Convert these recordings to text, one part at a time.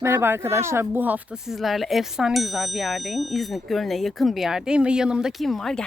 Merhaba arkadaşlar. Bu hafta sizlerle efsane güzel bir yerdeyim. İznik Gölü'ne yakın bir yerdeyim ve yanımda kim var? Gel.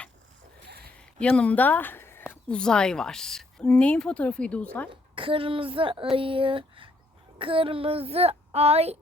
Yanımda Uzay var. Neyin fotoğrafıydı Uzay? Kırmızı ayı, kırmızı ay,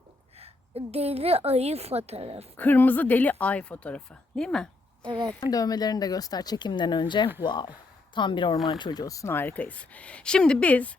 deli ayı fotoğrafı. Kırmızı deli ay fotoğrafı. Değil mi? Evet. Dövmelerini de göster çekimden önce. Wow. Tam bir orman çocuğusun. Harikayız. Şimdi biz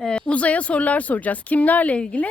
e, Uzay'a sorular soracağız. Kimlerle ilgili?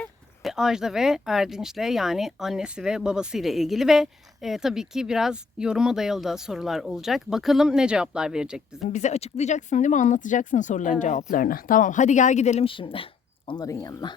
Ajda ve Erdinç'le yani annesi ve babasıyla ilgili ve e, tabii ki biraz yoruma dayalı da sorular olacak. Bakalım ne cevaplar verecek bizim. Bize açıklayacaksın değil mi? Anlatacaksın soruların Evet. cevaplarını. Tamam hadi gel gidelim şimdi onların yanına.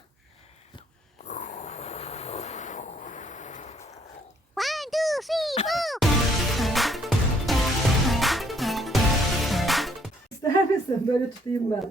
İster misin? Böyle tutayım ben.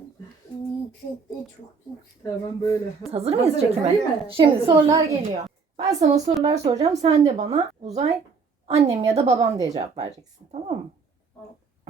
Yüksekte çok yüksek. Tamam böyle. Hazır mıyız Hazırız, çekime? mi? Şimdi Hazırız. sorular geliyor. Ben sana sorular soracağım. Sen de bana uzay annem ya da babam diye cevap vereceksin. Tamam mı?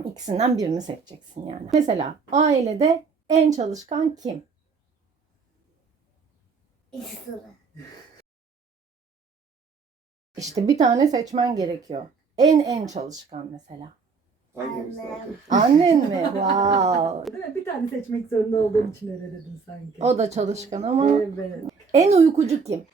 İkisinden birini seçeceksin yani. Mesela ailede en çalışkan kim? İkisi İşte bir tane seçmen gerekiyor. En en çalışkan mesela. Hangimiz Annem. Annen mi? Wow. Değil mi? Bir tane seçmek zorunda olduğum için öyle dedim sanki. O da çalışkan ama Evet. en uykucu kim?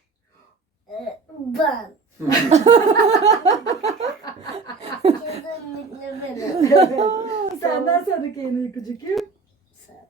Ee, ben. Kesinlikle benim. evet. Senden sonraki en uykucu kim? Sen.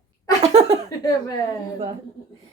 evet. Güzel.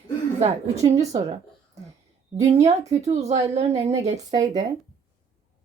Güzel. Üçüncü soru. Dünya kötü uzaylıların eline geçseydi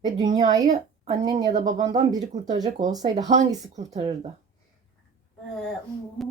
ve dünyayı annen ya da babandan biri kurtaracak olsaydı hangisi kurtarırdı? Ee,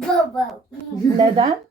babam. Neden?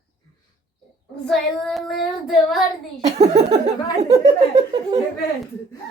Uzaylıları da vardı işte. de değil mi? Evet.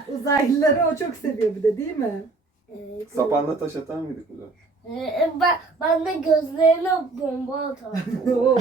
Uzaylıları o çok seviyor bir de değil mi? Ee, Sapanla taş atan mıydık burada? Ee, ben, ben de gözlerine bomba atardım. Oo.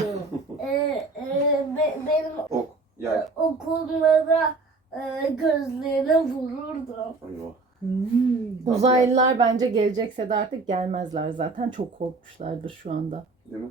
ee, e, be- benim Ok, yay. okullara e, gözlerine vururdum. Eyvah. Hmm. Uzaylılar bence gelecekse de artık gelmezler zaten. Çok korkmuşlardır şu anda. Değil mi?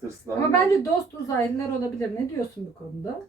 Tırslar. Ama bence dost uzaylılar olabilir. Ne diyorsun bu konuda?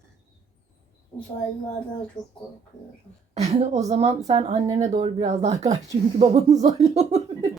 Uzaylılardan çok korkuyorum. o zaman sen annene doğru biraz daha kaç çünkü baban uzaylı olabilir.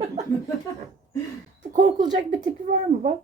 Bu Korkulacak bir tipi var mı bak?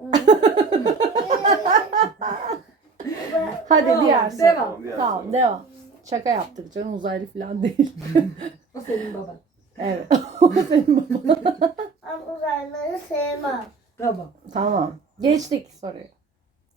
Hadi diğer devam. Diğer Tamam devam. Şaka yaptık canım uzaylı falan değil. O senin baban. evet. O senin baban. Ben uzaylıları sevmem. Tamam. tamam. Geçtik soruyu.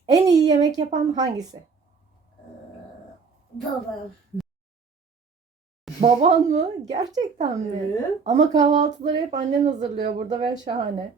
En iyi yemek yapan hangisi? Babam. Baban mı? Gerçekten mi? Evet. Ama kahvaltıları hep annen hazırlıyor burada ve şahane.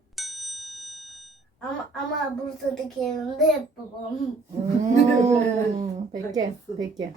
Ama ama Bursa'daki evimde hep babam. Hmm, peki, peki.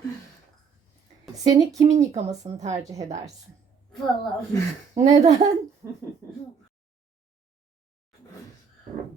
Seni kimin yıkamasını tercih edersin? Babam. Neden?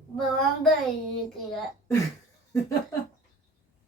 Babam da iyi yıkıyor.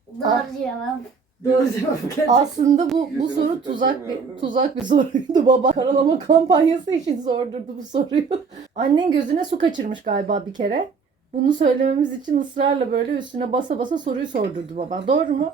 Doğru cevap. Doğru cevap. Aslında bu bu Yüzüne soru tuzak bir mi? tuzak bir soruydu baba. Karalama kampanyası için sordurdu bu soruyu. Annen gözüne su kaçırmış galiba bir kere. Bunu söylememiz için ısrarla böyle üstüne basa basa soruyu sordurdu baba. Doğru mu?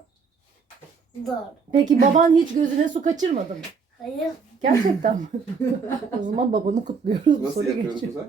Doğru. Peki baban hiç gözüne su kaçırmadı mı? Hayır. Gerçekten mi? o zaman babanı kutluyoruz. Bu Nasıl soru yapıyoruz geçiyor.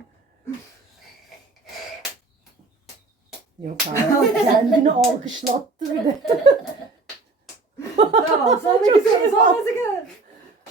Yok abi. Kendini alkışlattı bir de. Tamam. Sonraki soru. Sonraki soru.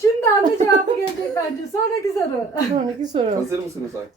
Şimdi anne cevabı gelecek bence. Sonraki soru. Sonraki soru. Hazır mısın uzay?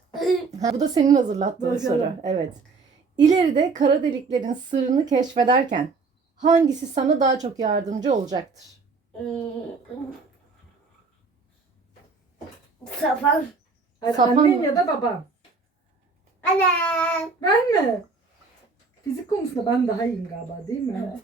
Ha, bu da senin hazırlattığın Bakalım. soru. Evet. İleride kara deliklerin sırrını keşfederken hangisi sana daha çok yardımcı olacaktır? Hmm. Sapan. Hani Sapan annen mı? ya da baban. Annem. Ben mi? Fizik konusunda ben daha iyiyim galiba değil mi?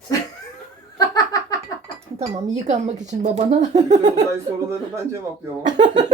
Tamam yıkanmak için babana. Uzay soruları ben cevaplıyorum ama.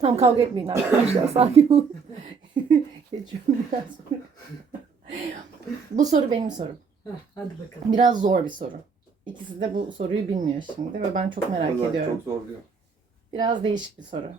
Tam kavga etmeyin arkadaşlar. Sakin olun. Geçiyorum biraz sonra. bu soru benim sorum. Heh, hadi bakalım. Biraz zor bir soru. İkisi de bu soruyu bilmiyor şimdi ve ben çok merak Uzay ediyorum. Çok zor diyor. Biraz değişik bir soru.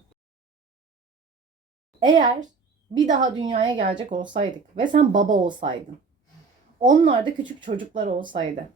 Eğer bir daha dünyaya gelecek olsaydık ve sen baba olsaydın, onlar da küçük çocuklar olsaydı,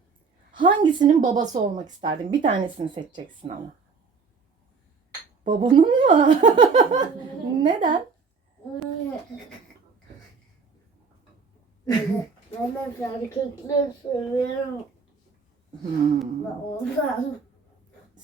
Hangisinin babası olmak isterdin? Bir tanesini seçeceksin ama. Babanın mı? Neden? Ben de erkekleri seviyorum. Hmm. Ondan.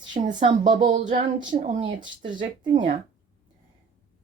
Şimdi sen baba olacağın için onu yetiştirecektin ya.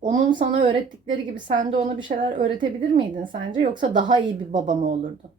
Onun sana öğrettikleri gibi sen de ona bir şeyler öğretebilir miydin sence? Yoksa daha iyi bir baba mı olurdun?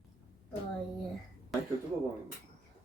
Daha iyi. Ben kötü babam. mı?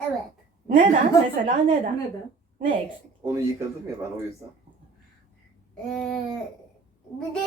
Evet. Neden? Mesela neden? Neden? Ne eksik? Onu yıkadım ya ben o yüzden. Ee, bir de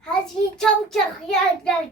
her şeyi çabuk çabuk yerler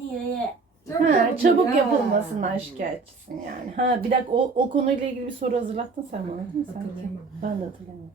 diyor. Çok Ha, çabuk ya. yapılmasından şikayetçisin yani. Ha bir dakika o, o konuyla ilgili bir soru hazırlattın sen bana değil mi sanki? Hatırlayamadım. Ben de hatırlamıyorum.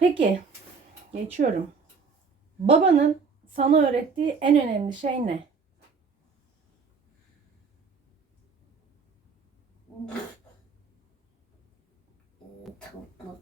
Peki geçiyorum. Babanın sana öğrettiği en önemli şey ne? Tavuk.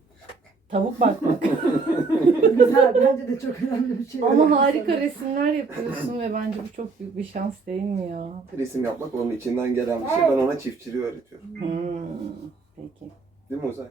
Tavuk bakmak. Güzel. Bence de çok önemli bir şey. Ama harika resimler yapıyorsun ve bence bu çok büyük bir şans değil mi ya? Resim yapmak onun içinden gelen bir şey. Ben ona çiftçiliği öğretiyorum. Hmm, peki. Değil mi Uzay?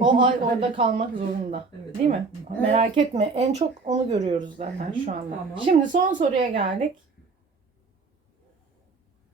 O ay orada kalmak zorunda. Evet. Değil mi? Merak etme. En çok onu görüyoruz zaten şu anda. tamam. Şimdi son soruya geldik.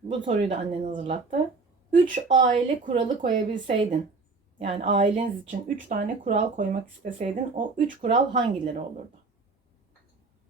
Bu soruyu da annen hazırlattı. Üç aile kuralı koyabilseydin. Yani aileniz için üç tane kural koymak isteseydin. O üç kural hangileri olurdu?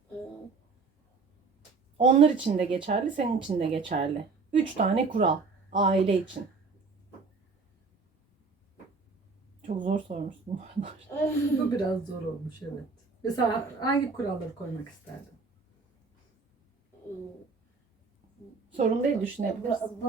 Hmm. Onlar için de geçerli, senin için de geçerli. Üç tane kural aile için. Çok zor sormuşsun. Bu biraz zor olmuş evet. Mesela hangi kuralları koymak isterdin? Sorun değil düşünebilirsin.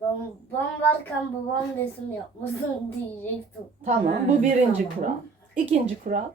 Babam, varken babam resim yapmasın diyecektim. Tamam. Bu Hmm, birinci tamam. kural. İkinci kural.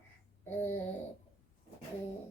Ee, e,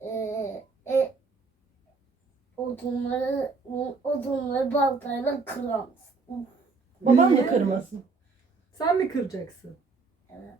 e, e, odunları, odunları baltayla kıramsın. Baban Niye? mı kırmasın? Sen mi kıracaksın? Evet.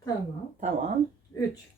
Tamam. Tamam. Üç.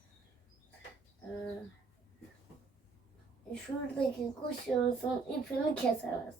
Ee, şuradaki kuş yuvasının ipini kesemez.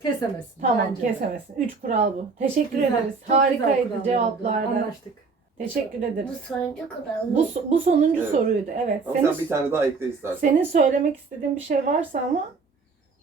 Kesemezsin. Tamam bence de. kesemesin. Üç kural bu. Teşekkür Güzel, ederiz. çok güzel Harikaydı kurallar. Anlaştık. Teşekkür Bu ederiz. sonuncu kadar. Bu, bu sonuncu Evet. soruydu. Evet. Ama Senin, sen bir tane daha ekle istersen. senin söylemek istediğin bir şey varsa ama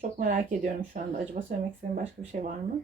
çok merak ediyorum şu anda. Acaba söylemek istediğin başka bir şey var mı?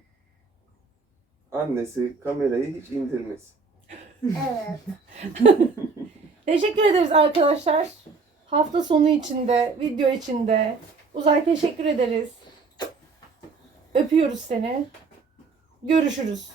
Annesi kamerayı hiç indirmesin. Evet. Teşekkür ederiz arkadaşlar. Hafta sonu içinde, video içinde. Uzay teşekkür ederiz. Öpüyoruz seni. Görüşürüz.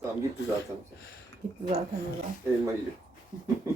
Tamam gitti zaten. Gitti zaten Uzay. Elma yiyor.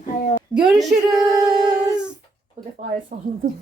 Hayır. Görüşürüz. Bu defa el salladım.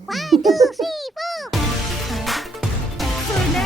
Söyle.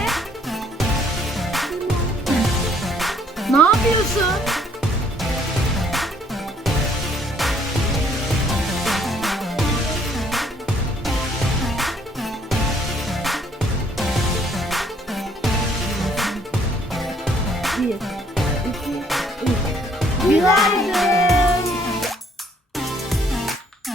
Ne yapıyorsun?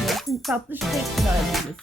Günaydın. Tatlış tek günaydın.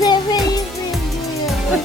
Deveyi seviyorum.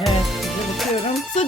Evet, size bakıyorum. Su.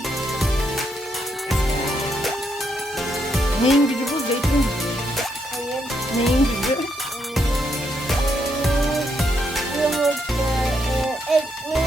Neyin gücü bu? Zeytin gücü. Hayır. Neyin gücü? Yumurta, ekmek.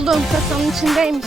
buldum. Kasanın içindeymiş.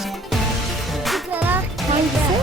Hangisi?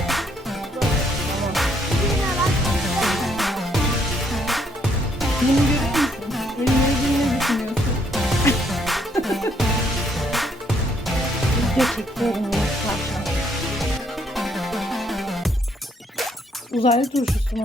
Filmi görüyor musun? Filmleri bilmeyi düşünüyorsun. Video çekiyorum ya. Uzaylı turşusu mu?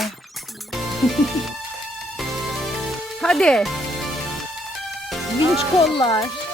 Hadi. Vinç kollar.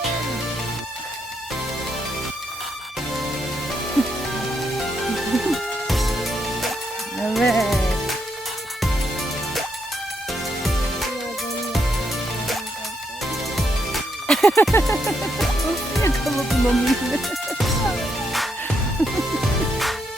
Onu yine?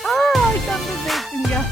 Aa arkamda zeytin gel.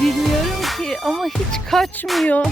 Bilmiyorum ki ama hiç kaçmıyor.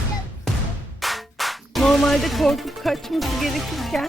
Normalde korkup kaçması gerekirken